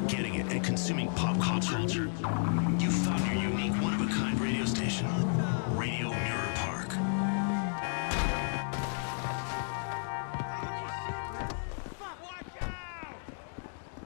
not getting it and consuming pop culture, you found your unique, one-of-a-kind radio station. Radio Mirror Park.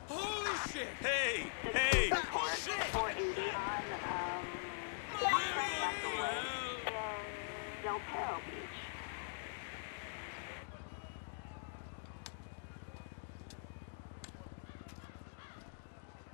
Holy shit! Hey! Hey! Report Shit! 480 on, um, in Del Perro Beach.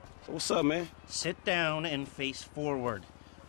So what's up, man? Sit down and face forward.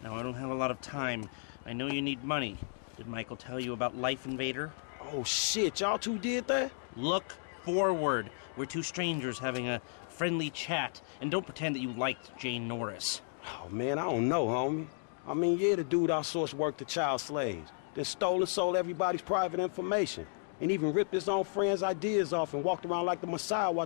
Now, I don't have a lot of time. I know you need money. Did Michael tell you about Life Invader? Oh shit, y'all two did that? Look forward. We're two strangers having a friendly chat, and don't pretend that you liked Jay Norris. Oh man, I don't know, homie. I mean, yeah, the dude outsourced work to child slaves, then stole and sold everybody's private information, and even ripped his own friends' ideas off and walked around like the Messiah while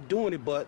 doing it, but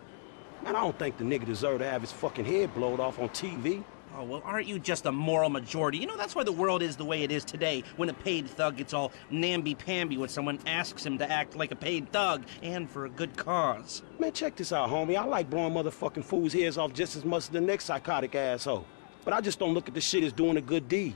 man, I don't think the nigga deserved to have his fucking head blowed off on TV. Oh, well, aren't you just a moral majority? You know, that's why the world is the way it is today, when a paid thug gets all namby-pamby when someone asks him to act like a paid thug, and for a good cause. Man, check this out, homie. I like blowing motherfucking fools' heads off just as much as the next psychotic asshole. But I just don't look at this shit as doing a good deed.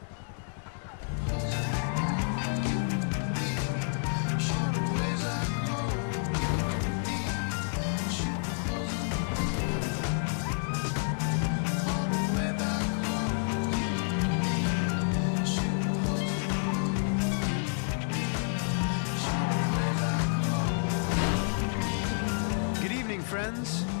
Friends.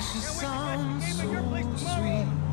She sounds so sweet.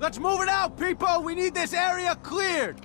Let's move it out, people! We need this area cleared!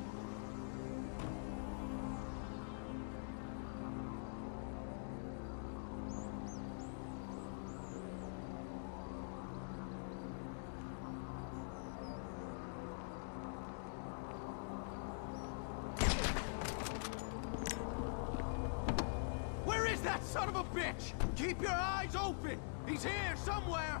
Bitch? Keep your eyes open! He's here somewhere!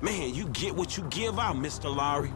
Man, you get what you give out, Mr. Lowry.